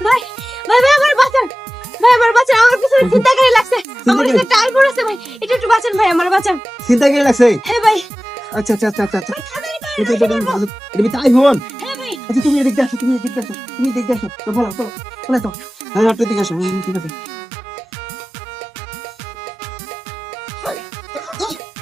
ভাই ভাই ভাই আমার বাঁচান ভাই আমার বাঁচান আমার পিছনে চিন্তা করে লাগছে আমার করে? পিছনে পড়েছে ভাই এটা একটু বাঁচান ভাই আমার বাঁচান চিন্তা কে লাগছে হ্যাঁ ভাই আচ্ছা আচ্ছা আচ্ছা আচ্ছা আচ্ছা এটা এটা এটা হ্যাঁ ভাই আচ্ছা তুমি এদিকে আসো তুমি এদিকে আসো তুমি এদিকে আসো তো বলো বলো তো হ্যাঁ একটু এদিকে আসো ঠিক আছে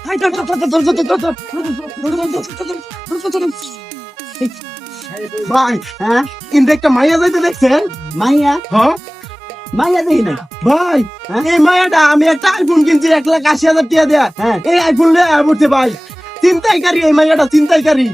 হাই ধর ধর ধর ধর ধর ধর ধর ভাই হ্যাঁ? কিন্তু একটা মাইয়া যাইতে দেখছেন মাইয়া? হ্যাঁ? মাইয়া দেখি না ভাই হ্যাঁ? এই মায়াটা আমি একটা আইফোন কিনছি এক লাখ আশি হাজার টাকা দেয়া। হ্যাঁ। এই আইফোন লয়ে পড়ছে ভাই। চিন্তাইকারী এই মাইয়াটা চিন্তাইকারী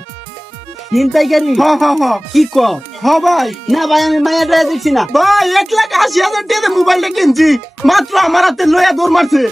চিন্তাইকারী হ হ হ কি ক? হ ভাই। না ভাই আমি মাইয়াটা দেখছি না। ভাই এক লাখ আশি হাজার টাকা দিয়ে মোবাইলটা কিনছি। মাত্র আমার হাতে লইয়া দৌড় মারছে।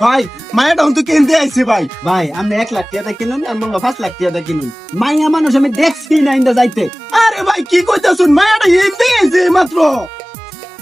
ভাই মায়াটা তো কিনতে আইছে ভাই ভাই আমি এক লাখ টাকা কিনুন আর মঙ্গল পাঁচ লাখ টাকা কিনুন মাইয়া মানুষ আমি দেখছি না ইন্দা যাইতে আরে ভাই কি কইতাছুন মায়াটা এনতে আইছে মাত্র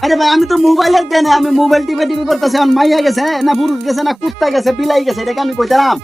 আরে ভাই আমি তো মোবাইলের দেন আমি মোবাইল টিপে টিপে করতেছি আমার মাইয়া গেছে না পুরুষ গেছে না কুত্তা গেছে বিলাই গেছে এটাকে আমি কইতাম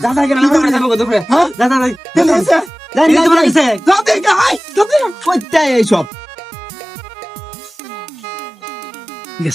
দাদা কেন হ্যাঁ? দাদা এই তো যাই গেছে। যাও দেখে, হাই, যাও দেখে। কইতাই এইসব ঠিক আছে এই এই নে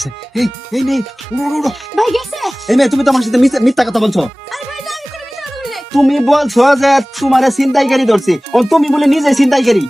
উড়ো, উড়ো, উড়ো। ভাই গেছে। এই মেয়ে তুমি তো আমার সাথে মিথ্যা- কথা বলছো। নাই। তুমি বলছো যে তোমার ছিনতাইকারী ধরছি। ও তুমি বলে নিজে ছিনতাইকারী।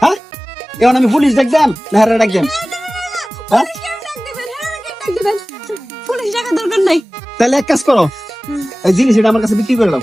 হ্যাঁ? এখন আমি পুলিশ ডাকতাম। না হারা ডাকতাম হ্যাঁ? পুলিশ? হ্যাঁ, ডাকার দরকার নাই। তাহলে এক কাজ করো এই জিনিস এটা আমার কাছে বিক্রি করে দাও।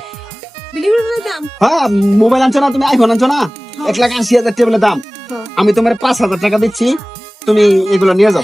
হ্যাঁ মোবাইল আনছো না তুমি আইফোন আনছো না? এক লাখ আশি হাজার টেবিলের দাম। হ্যাঁ। আমি তোমার পাঁচ হাজার টাকা দিচ্ছি তুমি এগুলো নিয়ে যাও।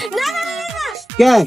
কে হ্যাঁ।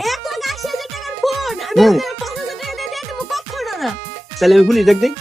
তাহলে আমি পুলিশ ডাক দিই।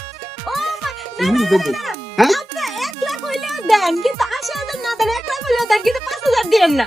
হ্যাঁ? আপনি এক লাখ হইলেও দেন কিন্তু আশি হাজার না দেন এক লাখ হইলেও দেন কিন্তু পাঁচ হাজার দিয়েন না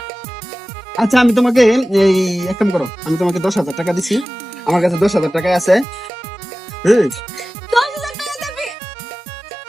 আচ্ছা আমি তোমাকে এই এক কাম করো আমি তোমাকে দশ হাজার টাকা দিচ্ছি আমার কাছে দশ হাজার টাকা আছে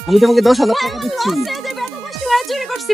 আমি তোমাকে দশ হাজার টাকা দিচ্ছি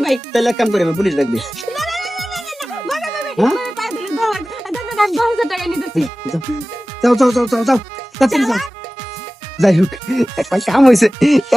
হয়ে তাহলে এক কাম করে আমি পুলিশ ডাকবি হ্যাঁ? যাও যাও যাও যাও যাও। তাড়াতাড়ি যাও। যাই হোক কাম হয়েছে।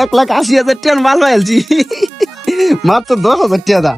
এক লাখ আশি হাজার টাকার মাল পাইলছি। মাত্র দশ হাজার টাকা দা।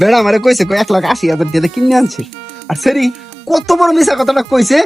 বেড়া আমারে কইছে কই এক লাখ আশি হাজার টাকা কিনে আনছে। আর সরি, কত বড় মিশা কথাটা কইছে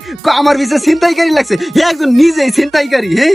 আমার বিষয় ছিনতাইকারী লাগছে। হে, একজন নিজেই ছিনতাইকারী, হে।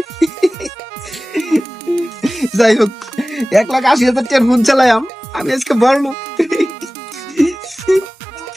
যাই হোক, এক লাখ আশি হাজার টাকার ফোন চালাইম আমি আজকে বড় লোক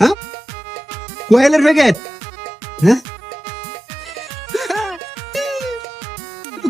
হ্যাঁ? কোয়েলের প্যাকেট হ্যাঁ?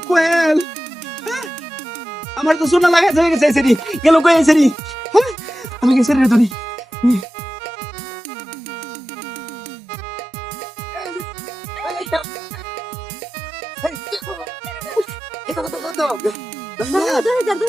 কোয়েল! হ্যাঁ? আমার তো সোনা লাগাই হয়ে গেছে সেরি গেল কই সেরি হ্যাঁ? আমি গেছে রে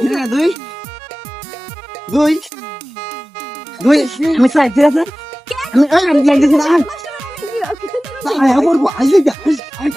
হ্যাঁ, দুই। দুই। দুই। আমি চাই ঠিক আছে আমি আমি লাগতেছি না? আয়, করব, আয়।